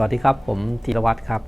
สวัสดีครับ ผมธีรวัตรครับ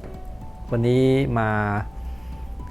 วันนี้มา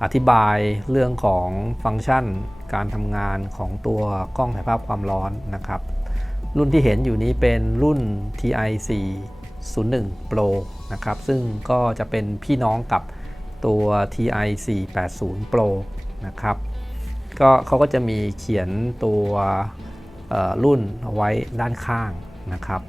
อธิบายเรื่องของฟังก์ชันการทำงานของตัวกล้องถ่ายภาพความร้อนนะครับ รุ่นที่เห็นอยู่นี้เป็นรุ่น TI 401 Pro นะครับ ซึ่งก็จะเป็นพี่น้องกับตัว TI 480 Pro นะครับ ก็เขาก็จะมีเขียนตัวรุ่นเอาไว้ด้านข้างนะครับ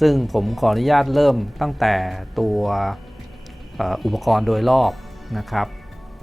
ซึ่งผมขออนุญาตเริ่มตั้งแต่ตัวอุปกรณ์โดยรอบนะครับ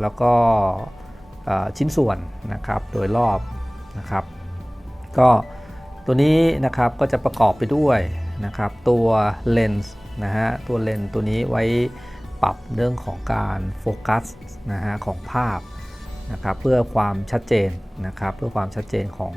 แล้วก็ชิ้นส่วนนะครับโดยรอบนะครับ ก็ตัวนี้นะครับก็จะประกอบไปด้วยนะครับตัวเลนส์นะฮะตัวเลนส์ตัวนี้ไว้ปรับเรื่องของการโฟกัสนะฮะของภาพนะครับเพื่อความชัดเจนนะครับเพื่อความชัดเจนของ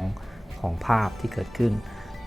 ของภาพที่เกิดขึ้น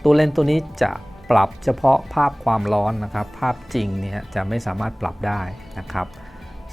ตัวเลนส์ตัวนี้จะ ปรับเฉพาะภาพความร้อนนะครับ ภาพจริงเนี่ยจะไม่สามารถปรับได้นะครับ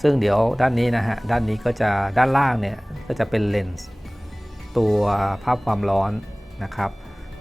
ซึ่งเดี๋ยวด้านนี้นะฮะด้านนี้ก็จะด้านล่างเนี่ยก็จะเป็นเลนส์ตัวภาพความร้อนนะครับ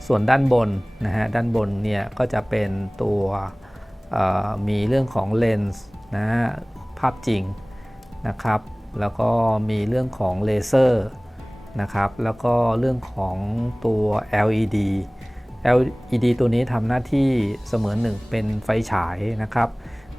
ส่วนด้านบนนะฮะด้านบนเนี่ยก็จะเป็นตัวมีเรื่องของเลนส์นะฮะภาพจริงนะครับ แล้วก็มีเรื่องของเลเซอร์นะครับ แล้วก็เรื่องของตัว LED LED ตัวนี้ทำหน้าที่เสมือนหนึ่งเป็นไฟฉายนะครับ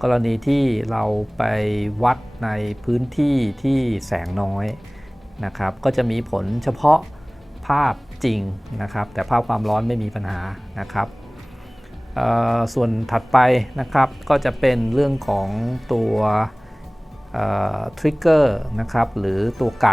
กรณีที่เราไปวัดในพื้นที่ที่แสงน้อยนะครับ ก็จะมีผลเฉพาะภาพจริงนะครับ แต่ภาพความร้อนไม่มีปัญหานะครับส่วนถัดไปนะครับก็จะเป็นเรื่องของตัวทริกเกอร์นะครับหรือตัวไก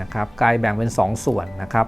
นะครับไกแบ่งเป็น 2 ส่วนนะครับ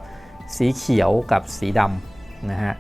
สีเขียวกับสีดำ นะฮะ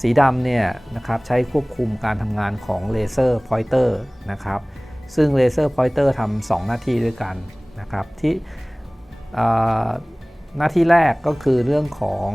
สีดำเนี่ยนะครับใช้ควบคุมการทำงานของเลเซอร์พอยเตอร์นะครับซึ่งเลเซอร์พอยเตอร์ทำสองหน้าที่ด้วยกันนะครับที่หน้าที่แรกก็คือเรื่องของ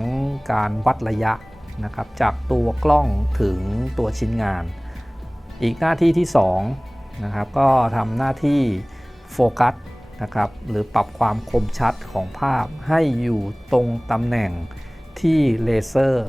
การวัดระยะนะครับจากตัวกล้องถึงตัวชิ้นงาน อีกหน้าที่ที่2นะครับก็ทำหน้าที่โฟกัสนะครับหรือปรับความคมชัดของภาพให้อยู่ตรงตำแหน่งที่เลเซอร์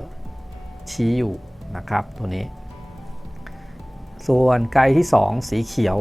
ชี้อยู่นะครับตัวนี้ ส่วนไกด์ที่ 2 สีเขียว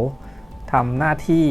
ทำหน้าที่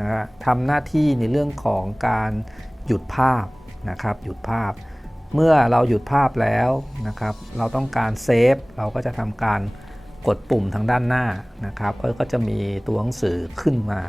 นะทำหน้าที่ในเรื่องของการหยุดภาพนะครับหยุดภาพ เมื่อเราหยุดภาพแล้วนะครับเราต้องการเซฟเราก็จะทำการกดปุ่มทางด้านหน้านะครับก็ก็จะมีตัวหนังสือขึ้นมา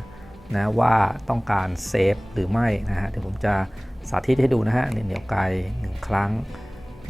นะว่าต้องการเซฟหรือไม่นะฮะเดี๋ยวผมจะสาธิตให้ดูนะฮะเหนียวไกลหนึ่งครั้ง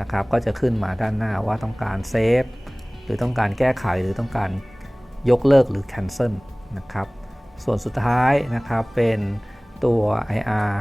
นะครับ ก็จะขึ้นมาด้านหน้าว่าต้องการเซฟหรือต้องการแก้ไขหรือต้องการยกเลิกหรือ cancel นะครับ ส่วนสุดท้ายนะครับเป็นตัว IR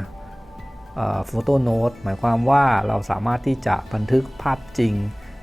โฟโต้โน้ตหมายความว่าเราสามารถที่จะบันทึกภาพจริง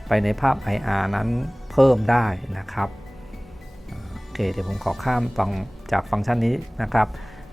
ไปในภาพ IR นั้นเพิ่มได้นะครับโอเคเดี๋ยวผมขอข้ามฟังจากฟังก์ชันนี้นะครับ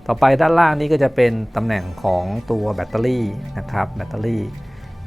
ต่อไปด้านล่างนี้ก็จะเป็นตำแหน่งของตัวแบตเตอรี่นะครับแบตเตอรี่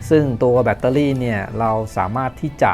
ซึ่งตัวแบตเตอรี่เนี่ยเราสามารถที่จะ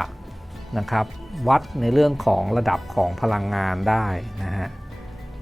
นะครับวัดในเรื่องของระดับของพลังงานได้นะฮะ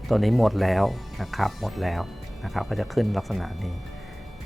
ตัวนี้หมดแล้วนะครับหมดแล้วนะครับก็จะขึ้นลักษณะนี้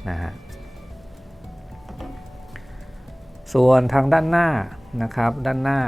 นะฮะส่วนทางด้านหน้านะครับด้านหน้า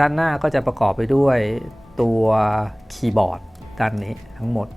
ด้านหน้าก็จะประกอบไปด้วยตัวคีย์บอร์ดด้านนี้ทั้งหมด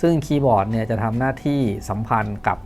ซึ่งคีย์บอร์ดเนี่ยจะทำหน้าที่สัมพันธ์กับ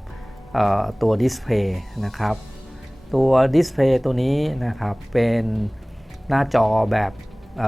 ตัวดิสเพย์นะครับตัวดิสเพย์ตัวนี้นะครับเป็นหน้าจอแบบเ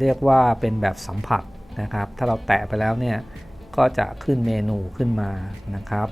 เรียกว่าเป็นแบบสัมผัสนะครับ ถ้าเราแตะไปแล้วเนี่ยก็จะขึ้นเมนูขึ้นมานะครับ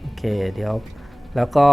โอเคเดี๋ยวแล้วก็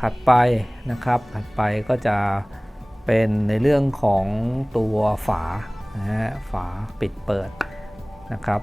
ถัดไปนะครับถัดไปก็จะเป็นในเรื่องของตัวฝานะฮะฝาปิดเปิดนะครับ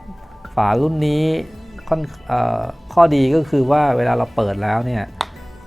ฝารุ่นนี้ ค่อนอข้อดีก็คือว่าเวลาเราเปิดแล้วเนี่ย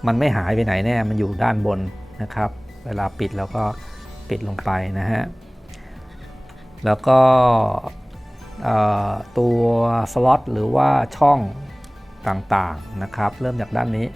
มันไม่หายไปไหนแน่ มันอยู่ด้านบนนะครับ เวลาปิดแล้วก็ปิดลงไปนะฮะ แล้วก็ตัวสล็อตหรือว่าช่องต่างๆนะครับ เริ่มจากด้านนี้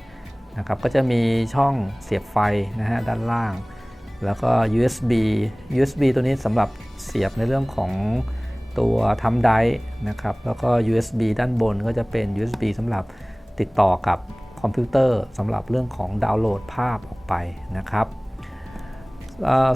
นะครับ ก็จะมีช่องเสียบไฟนะฮะด้านล่าง แล้วก็ USB USB ตัวนี้สำหรับเสียบในเรื่องของ ตัวทำไดร์นะครับ แล้วก็ USB ด้านบนก็จะเป็น USB สำหรับติดต่อกับคอมพิวเตอร์สำหรับเรื่องของดาวน์โหลดภาพออกไปนะครับ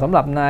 สำหรับใน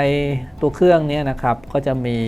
ตัวเครื่องนี้นะครับก็จะมี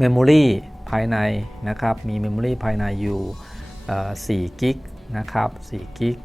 Memory ภายในนะครับมี Memory ภายในอยู่เอ่อ4กิกนะครับ4กิก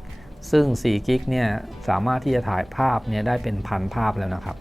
ซึ่ง4กิกเนี่ยสามารถที่จะถ่ายภาพเนี่ยได้เป็นพันภาพแล้วนะครับ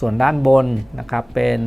ส่วนด้านบนนะครับเป็น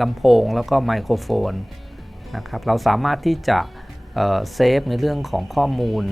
ลำโพงแล้วก็ไมโครโฟนนะครับเราสามารถที่จะเซฟในเรื่องของข้อมูล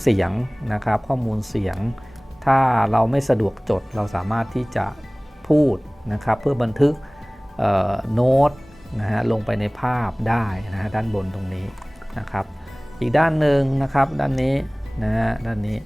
เสียงนะครับข้อมูลเสียง ถ้าเราไม่สะดวกจดเราสามารถที่จะพูดนะครับเพื่อบันทึกโน้ตนะฮะลงไปในภาพได้นะฮะด้านบนตรงนี้นะครับ อีกด้านหนึ่งนะครับด้านนี้นะฮะด้านนี้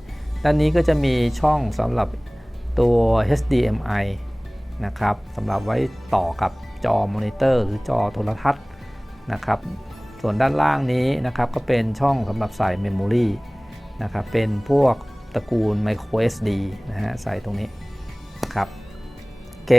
ด้านนี้ก็จะมีช่องสำหรับตัว HDMI นะครับสำหรับไว้ต่อกับ จอมอนิเตอร์ หรือจอโทรทัศน์นะครับ ส่วนด้านล่างนี้นะครับก็เป็นช่องสำหรับใส่เมมโมรีนะครับ เป็นพวกตระกูล micro SD นะฮะ ใส่ตรงนี้ครับ โอเค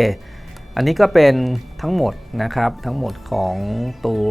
อันนี้ก็เป็นทั้งหมดนะครับ ทั้งหมดของตัว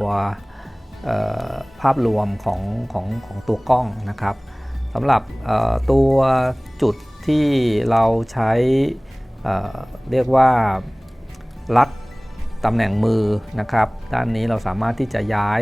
ภาพรวมของของของตัวกล้องนะครับสำหรับตัวจุดที่เราใช้เอ่อเรียกว่ารัด ตำแหน่งมือนะครับ ด้านนี้เราสามารถที่จะย้าย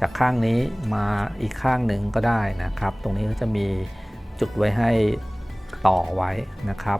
จากข้างนี้มาอีกข้างหนึ่งก็ได้นะครับ ตรงนี้ก็จะมีจุดไว้ให้ต่อไว้นะครับ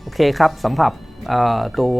โอเคครับสำหรับตัว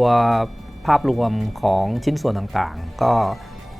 ภาพรวมของชิ้นส่วนต่างๆ ก็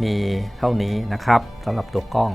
มีเท่านี้นะครับสำหรับตัวกล้อง